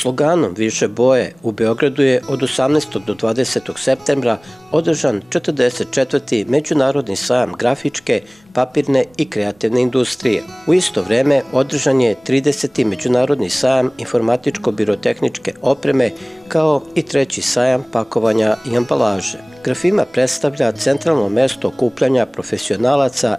sloganom Više boje u Beogradu je od 18. do 20. septembra održan 44. Međunarodni sajam grafičke, papirne i kreativne industrije. U isto vreme održan je 30. Međunarodni sajam informatičko-birotehničke opreme kao i treći sajam pakovanja i ambalaže. Grafima predstavlja centralno mesto okupljanja profesionalaca,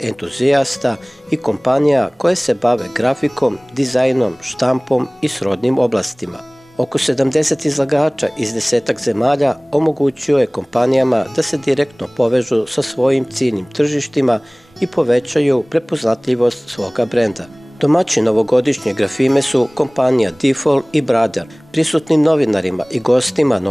entuzijasta i kompanija koje se bave grafikom, dizajnom, štampom i srodnim oblastima. Oko 70 izlagača iz desetak zemalja omogućio je kompanijama da se direktno povežu sa svojim ciljnim tržištima i povećaju prepoznatljivost svoga brenda. Domaći novogodišnje grafime su kompanija Default i Brother. Prisutnim novinarima i gostima na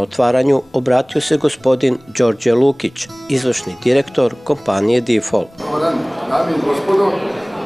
otvaranju obratio se gospodin Đorđe Lukić, izvršni direktor kompanije Default. Dobar dan, dami i gospodo.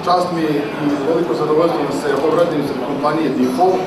Čast mi i veliko zadovoljstvo da se obradim za kompanije Default.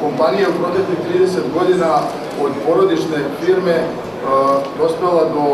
Kompanija u proteklih 30 godina od porodične firme dospela do,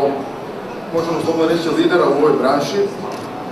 možemo slobodno reći, lidera u ovoj branši.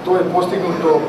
To je postignuto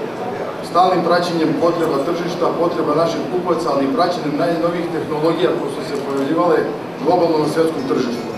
stalnim praćenjem potreba tržišta, potreba naših kupaca, ali i praćenjem najnovijih tehnologija koje su se pojavljivale globalno na svetskom tržištu.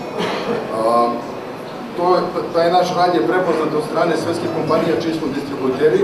to, taj naš rad je prepoznat od strane svetskih kompanija čiji smo distributeri,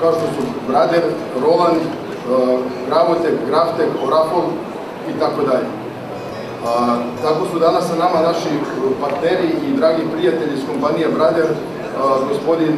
kao što su Brader, Roland, Gravotek, Graftek, Orafol i tako dalje. Tako su danas sa nama naši partneri i dragi prijatelji iz kompanije Brader, gospodin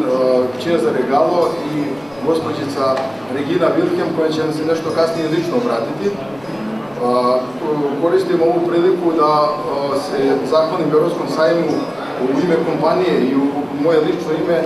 Cezare Galo i gospođica Regina Wilhelm, koja će nam se nešto kasnije lično obratiti. Koristim ovu priliku da se zahvalim Beorovskom sajmu u ime kompanije i u moje lično ime,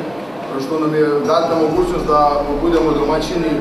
što nam je data mogućnost da budemo domaćini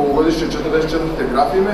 ovogodišnje 44. grafime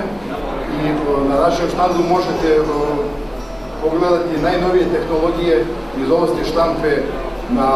i na našem štandu možete pogledati najnovije tehnologije iz oblasti štampe na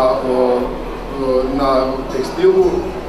na tekstilu,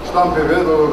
štampe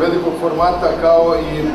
velikog formata kao i e, e,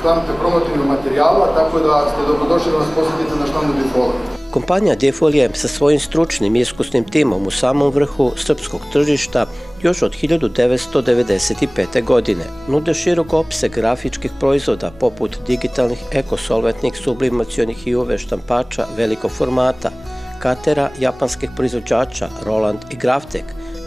štampe promotivnog materijala, tako da ste dobrodošli da nas posjetite na štandu Defola. Kompanija Defol je sa svojim stručnim i iskusnim timom u samom vrhu srpskog tržišta još od 1995. godine. Nude širok opseg grafičkih proizvoda poput digitalnih ekosolventnih sublimacionih i UV štampača velikog formata, katera japanskih proizvođača Roland i Graftek,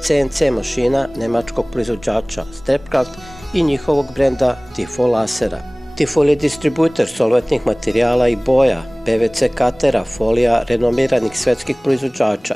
CNC mašina nemačkog proizvođača Strepcraft i njihovog brenda Tifo lasera. Tifol je distributer solventnih materijala i boja, PVC katera, folija renomiranih svetskih proizvođača.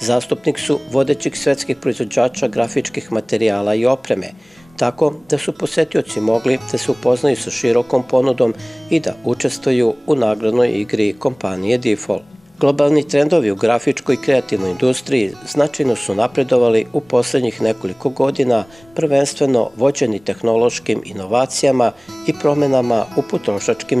Zastupnik su vodećih svetskih proizvođača grafičkih materijala i opreme, tako da su posetioci mogli da se upoznaju sa širokom ponudom i da učestvuju u nagradnoj igri kompanije Default. Globalni trendovi u grafičkoj i kreativnoj industriji značajno su napredovali u poslednjih nekoliko godina, prvenstveno vođeni tehnološkim inovacijama i promenama u potrošačkim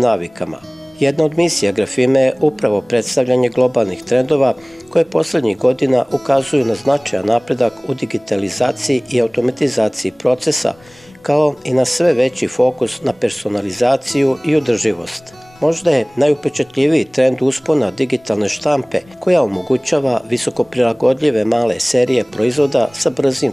navikama. Jedna od misija grafime je upravo predstavljanje globalnih trendova koje poslednjih godina ukazuju na značajan napredak u digitalizaciji i automatizaciji procesa, kao i na sve veći fokus na personalizaciju i održivost. Možda je najupečatljiviji trend uspona digitalne štampe koja omogućava visoko prilagodljive male serije proizvoda sa brzim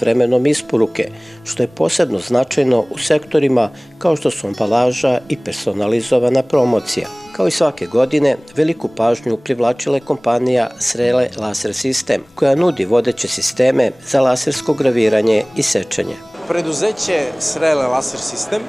vremenom isporuke, što je posebno značajno u sektorima kao što su ambalaža i personalizovana promocija. Kao i svake godine, veliku pažnju privlačila je kompanija Srele Laser System, koja nudi vodeće sisteme za lasersko graviranje i sečenje. Preduzeće Srele Laser System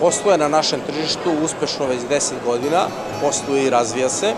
posluje na našem tržištu uspešno već 10 godina, posluje i razvija se.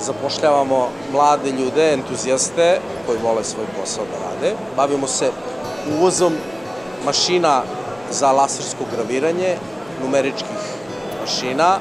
Zapošljavamo mlade ljude, entuzijaste koji vole svoj posao da rade. Bavimo se uvozom mašina za lasersko graviranje, numeričkih mašina,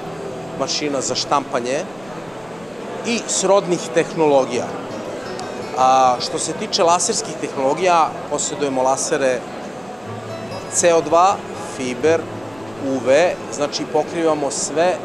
mašina za štampanje i srodnih tehnologija. A što se tiče laserskih tehnologija, posjedujemo lasere CO2, fiber, UV, znači pokrivamo sve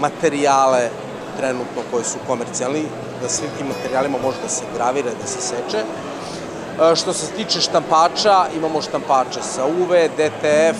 materijale trenutno koji su komercijalni, da svim tim materijalima može da se gravira, da se seče. E, što se tiče štampača, imamo štampače sa UV, DTF,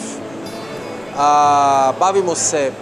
a, bavimo se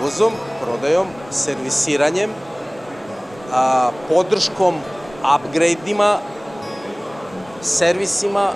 uvozom, prodajom, servisiranjem, a, podrškom, upgrade-ima, servisima,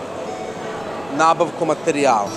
nabavkom materijala.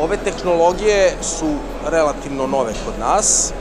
Ove tehnologije su relativno nove kod nas,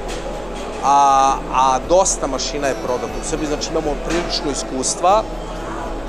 a, a dosta mašina je prodato u Srbiji, znači imamo prilično iskustva,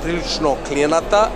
prilično klijenata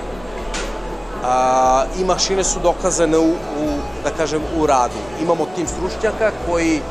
a, i mašine su dokazane u, u, da kažem, u radu. Imamo tim stručnjaka koji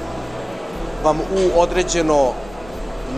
vam u određeno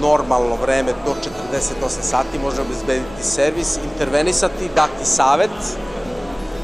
normalno vreme do 48 sati može obezbediti servis, intervenisati, dati savet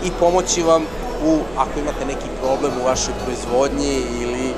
i pomoći vam u, ako imate neki problem u vašoj proizvodnji ili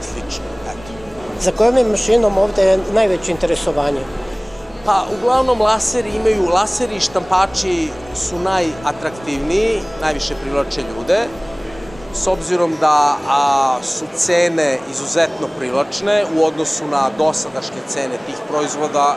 slično. Eto. Za kojom je mašinom ovde je najveće interesovanje? Pa, uglavnom laseri imaju, laseri i štampači su najatraktivniji, najviše privlače ljude, s obzirom da a, su cene izuzetno privlačne u odnosu na dosadašnje cene tih proizvoda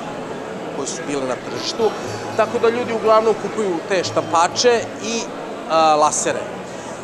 koji su bile na tržištu, tako da ljudi uglavnom kupuju te štampače i a, lasere.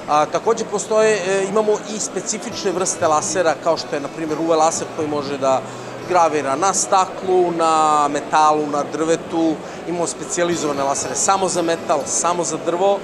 A, takođe postoje, e, imamo i specifične vrste lasera, kao što je, na primjer, UV laser koji može da gravira na staklu, na metalu, na drvetu, imamo specializovane lasere samo za metal, samo za drvo,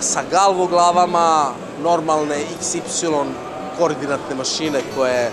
sa galvoglavama, normalne XY koordinatne mašine koje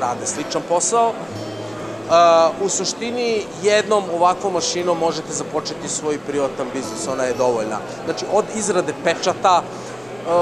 rade sličan posao. Uh, u suštini, jednom ovakvom mašinom možete započeti svoj privatan biznis, ona je dovoljna. Znači, od izrade pečata, uh,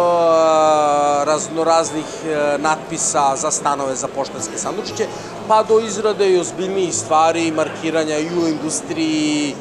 raznoraznih uh, natpisa za stanove, za poštanske sandučiće, pa do izrade i ozbiljnijih stvari, markiranja i u industriji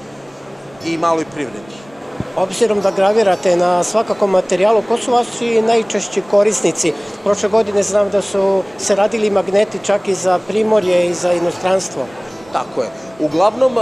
i maloj privredi. Obzirom da gravirate na svakakom materijalu, ko su vaši najčešći korisnici? Prošle godine znam da su se radili magneti čak i za primorje i za inostranstvo. Tako je. Uglavnom,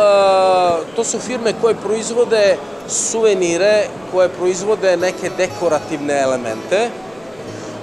to su firme koje proizvode suvenire, koje proizvode neke dekorativne elemente,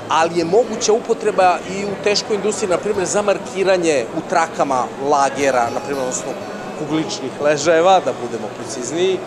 ali je moguća upotreba i u teškoj industriji, na primjer, za markiranje u trakama lagera, na primjer, odnosno kugličnih ležajeva, da budemo precizniji,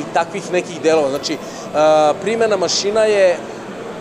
i takvih nekih delova. Znači, e, primjena mašina je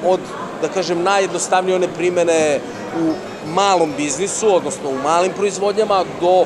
od, da kažem, najjednostavnije one primene u malom biznisu, odnosno u malim proizvodnjama, do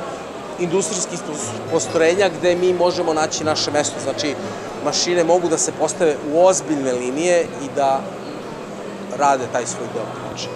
industrijskih postrojenja gde mi možemo naći naše mesto. Znači, mašine mogu da se postave u ozbiljne linije i da rade taj svoj deo priče.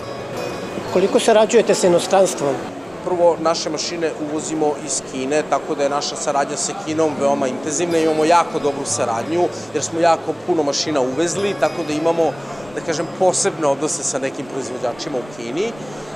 Koliko sarađujete sa inostranstvom? Prvo naše mašine uvozimo iz Kine, tako da je naša saradnja sa Kinom veoma intenzivna, imamo jako dobru saradnju, jer smo jako puno mašina uvezli, tako da imamo, da kažem, posebne odnose sa nekim proizvođačima u Kini.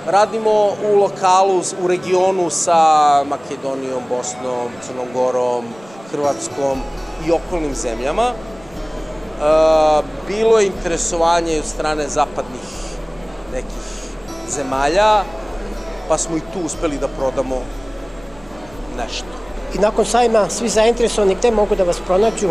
Radimo u lokalu, u regionu sa Makedonijom, Bosnom, Crnom Gorom, Hrvatskom i okolnim zemljama. E, bilo je interesovanje od strane zapadnih nekih zemalja, pa smo i tu uspeli da prodamo nešto. I nakon sajma svi zainteresovani gde mogu da vas pronađu?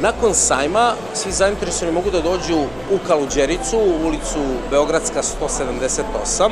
Nakon sajma svi zainteresovani mogu da dođu u Kaluđericu, u ulicu Beogradska 178,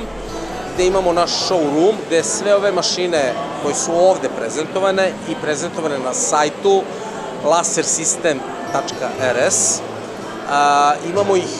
gde imamo naš showroom, gde sve ove mašine koje su ovde prezentovane i prezentovane na sajtu lasersystem.rs. Imamo ih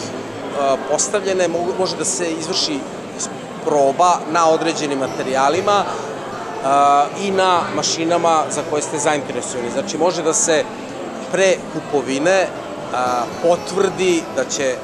postavljene, može da se izvrši proba na određenim materijalima i na mašinama za koje ste zainteresovani. Znači, može da se pre kupovine potvrdi da će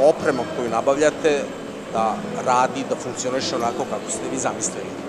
oprema koju nabavljate da radi, da funkcioniše onako kako ste vi zamislili.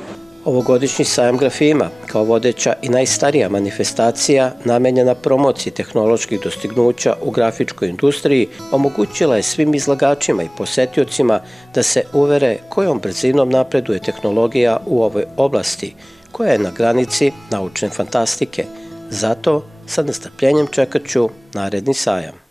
Ovogodišnji sajam grafima, kao vodeća i najstarija manifestacija namenjena promociji tehnoloških dostignuća u grafičkoj industriji, omogućila je svim izlagačima i posetiocima da se uvere kojom brzinom napreduje tehnologija u ovoj oblasti, koja je na granici naučne fantastike. Zato sa nestrpljenjem čekat ću naredni sajam.